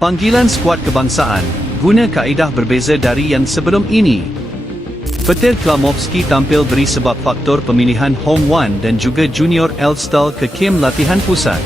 Panggilan skuad kebangsaan guna kaedah berbeza dari yang sebelum ini. Petir Klamovski tampil beri sebab faktor pemilihan Home One dan juga Junior Elstal ke kem latihan pusat.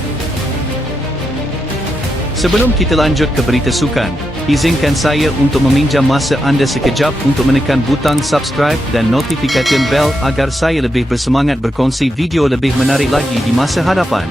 Sebelum kita lanjut ke berita sukan, izinkan saya untuk meminjam masa anda sekejap untuk menekan butang subscribe dan notification bell agar saya lebih bersemangat berkongsi video lebih menarik lagi di masa hadapan.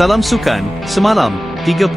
Salam sukan, semalam, 38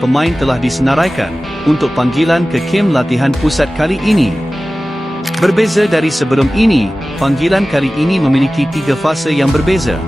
pemain telah disenaraikan untuk panggilan ke kem latihan pusat kali ini. Berbeza dari sebelum ini, panggilan kali ini memiliki tiga fasa yang berbeza.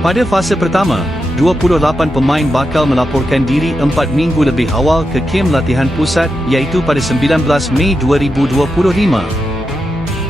Pada fasa pertama, 28 pemain bakal melaporkan diri 4 minggu lebih awal ke kem latihan pusat iaitu pada 19 Mei 2025.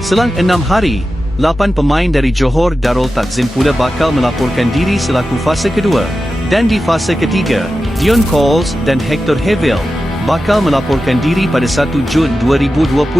Selang enam hari, 8 pemain dari Johor Darul Takzim pula bakal melaporkan diri selaku fasa kedua. Dan di fasa ketiga, Dion Coles dan Hector Hevel bakal melaporkan diri pada 1 Jun 2025.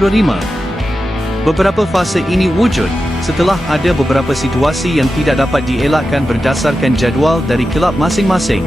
Beberapa fasa ini wujud setelah ada beberapa situasi yang tidak dapat dielakkan berdasarkan jadual dari kelab masing-masing.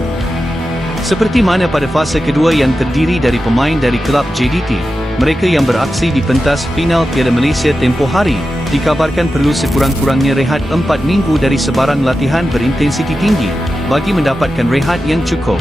Seperti mana pada fasa kedua yang terdiri dari pemain dari kelab JDT, mereka yang beraksi di pentas final Piala Malaysia tempoh hari, dikabarkan perlu sekurang-kurangnya rehat 4 minggu dari sebarang latihan berintensiti tinggi, bagi mendapatkan rehat yang cukup.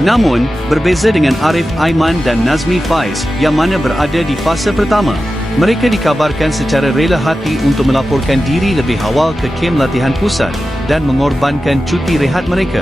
Namun, berbeza dengan Arif Aiman dan Nazmi Faiz yang mana berada di fasa pertama, mereka dikabarkan secara rela hati untuk melaporkan diri lebih awal ke kem latihan pusat dan mengorbankan cuti rehat mereka.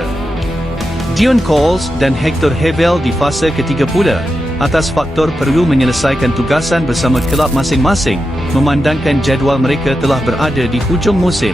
Dion Coles dan Hector Hevel di fasa ketiga pula, atas faktor perlu menyelesaikan tugasan bersama kelab masing-masing, memandangkan jadual mereka telah berada di hujung musim.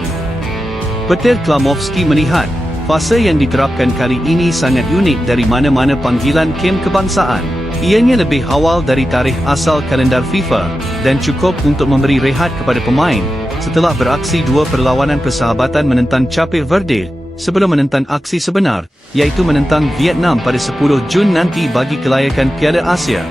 Petir Klamovski melihat, fasa yang diterapkan kali ini sangat unik dari mana-mana panggilan kem kebangsaan. Ianya lebih awal dari tarikh asal kalendar FIFA dan cukup untuk memberi rehat kepada pemain setelah beraksi dua perlawanan persahabatan menentang Cape Verde sebelum menentang aksi sebenar iaitu menentang Vietnam pada 10 Jun nanti bagi kelayakan Piala Asia.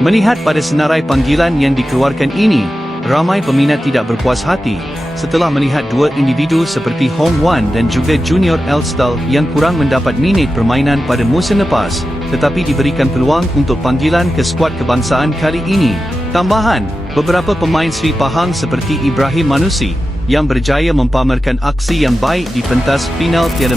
Melihat pada senarai panggilan yang dikeluarkan ini, ramai peminat tidak berpuas hati setelah melihat dua individu seperti Hong Wan dan juga Junior Elstal yang kurang mendapat minit permainan pada musim lepas, tetapi diberikan peluang untuk panggilan ke skuad kebangsaan kali ini. Tambahan, beberapa pemain Sri Pahang seperti Ibrahim Manusi, yang berjaya mempamerkan aksi yang baik di pentas final Piala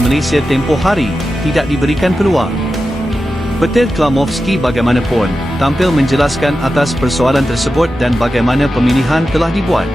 Malaysia tempoh hari, tidak diberikan peluang. Petir Klamovski bagaimanapun, tampil menjelaskan atas persoalan tersebut dan bagaimana pemilihan telah dibuat.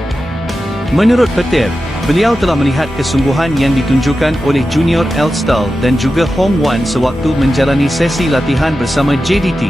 Menurut Petir, beliau telah melihat kesungguhan yang ditunjukkan oleh Junior Elstal dan juga Hong Wan sewaktu menjalani sesi latihan bersama JDT.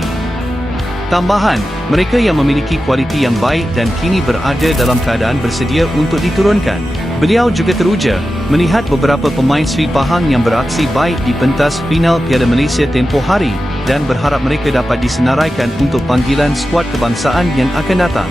Tambahan, mereka yang memiliki kualiti yang baik dan kini berada dalam keadaan bersedia untuk diturunkan. Beliau juga teruja melihat beberapa pemain Sri Pahang yang beraksi baik di pentas final Piala Malaysia tempoh hari dan berharap mereka dapat disenaraikan untuk panggilan skuad kebangsaan yang akan datang.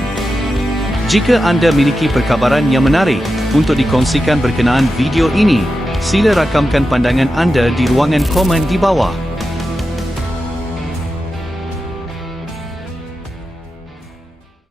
Jika anda miliki perkabaran yang menarik untuk dikongsikan berkenaan video ini, sila rakamkan pandangan anda di ruangan komen di bawah.